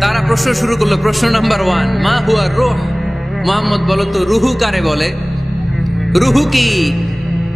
তারা প্রশ্ন শুরু করল, প্রশ্ন নাম্বার ওয়ান মা হুয়া রোহ? মোহাম্মদ বলো তো, রুহু কারে বলে? রুহু কি?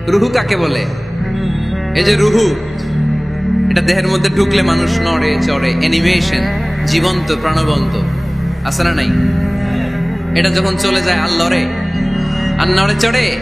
রুহু কাকে বলে? এই যে রুহু, এটা দেহের মধ্যে ঢুকলে মানুষ নড়ে, চড়ে অ্যানিমেশন জীবন্ত, প্রাণবন্ত। আছে না নাই? এটা যখন চলে যায়, আর আল্লরে আর নড়ে চড়ে?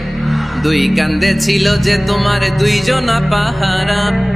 দুই কান্দে ছিল যে তোমার দুইজনা পাহারা।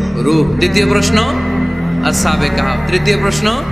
রূপ দ্বিতীয় প্রশ্ন আসাবে কাহাব তৃতীয় প্রশ্ন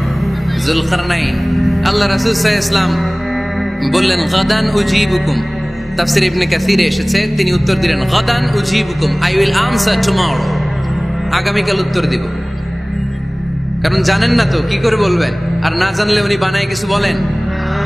জুলকার নাইন আল্লাহ রাসুল সাহ ইসলাম বললেন, গাদান উজিবুকুম। তাফসির ইবনে কাসিরে এসেছে, তিনি উত্তর দিলেন, গাদান উজিবুকুম, আই উইল আনসার টুমরো। আগামীকাল উত্তর দিব। কারণ জানেন না তো, কি করে বলবেন? আর না জানলে উনি বানায় কিছু বলেন?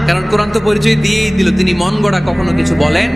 কারণ কোরআন তো পরিচয় দিয়েই দিল, তিনি মন গড়া কখনো কিছু বলেন?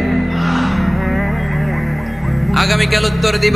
আগামীকাল উত্তর দিব।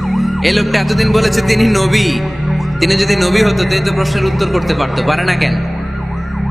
এই লোকটা এতদিন বলেছে তিনি নবী। তিনি যদি নবী হতো, তাই তো প্রশ্নের উত্তর করতে পারতো। পারে না কেন?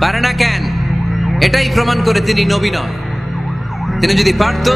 পারে না কেন? এটাই প্রমাণ করে তিনি নবী নয়। তিনি যদি পারত,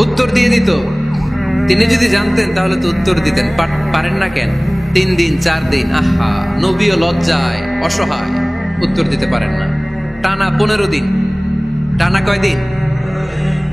উত্তর দিয়ে দিত। তিনি যদি জানতেন, তাহলে তো উত্তর দিতেন। পারেন না কেন? তিন দিন, চার দিন, আহা নবীও লজ্জায়, অসহায়। উত্তর দিতে পারেন না। টানা পনেরো দিন। টানা কয় দিন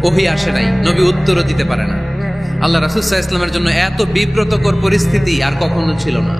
ওহি আসে নাই। নবী উত্তরও দিতে পারে না। আল্লাহ রাসুসাহ ইসলামের জন্য এত বিব্রতকর পরিস্থিতি আর কখনো ছিল না।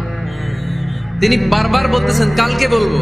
তিনি বারবার বলতেছেন, কালকে বলব।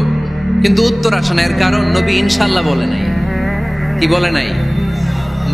কিন্তু উত্তর আসে না। এর কারণ নবী ইনশাল্লাহ বলে নাই। কি বলে নাই?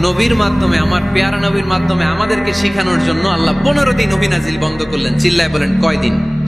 নবীর মাধ্যমে, আমার পেয়ারা নবীর মাধ্যমে আমাদেরকে শেখানোর জন্য আল্লাহ পনেরো দিন অভিনাজিল বন্ধ করলেন। চিল্লায় বলেন কয়দিন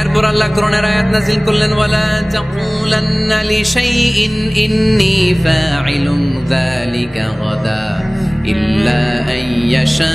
এরপর আল্লাহ কোরআনের আয়াত নাজিল করলেন, ওয়ালা তাকুলান্না লিশাইইন ইন্নী ফাইলুন যালিকা গাদা। ইল্লা আইয়াশা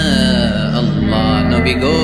আল্লাহ নবী গো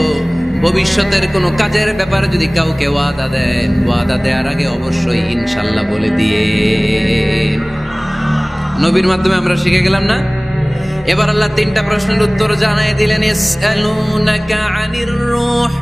ভবিষ্যতের কোনো কাজের ব্যাপারে যদি কাউকে ওয়াদা দেন ওয়াদা দেওয়ার আগে অবশ্যই ইনশাল্লাহ বলে দিয়ে নবীর মাধ্যমে আমরা শিখে গেলাম না এবার আল্লাহ তিনটা প্রশ্নের উত্তর জানাই দিলেন ইয়াসআলুনাকা আনির রূহ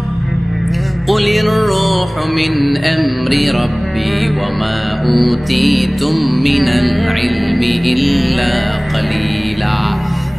قل الروح من أمر ربي وما أوتيتم من العلم إلا قليلا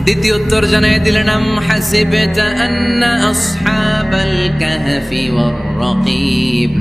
দ্বিতীয় উত্তর জানাই দিলেন আম হাসিবতা আন্না আসহাবাল কাহফি ওয়ার রাকিব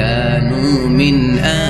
কানু মিন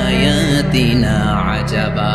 আয়াতিনা আজাবা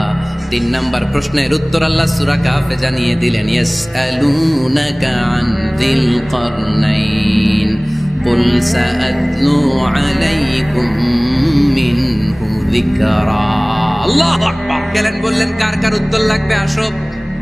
তিন নাম্বার প্রশ্নের উত্তর আল্লাহ সূরা কাফে জানিয়ে দিলেন ইয়াসআলুনাকা আন যিল কারনাইন قل سأتلو عليكم منه ذكرا আল্লাহ আকবার গেলেন বললেন কার কার উত্তর লাগবে আসো